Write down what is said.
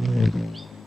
嗯。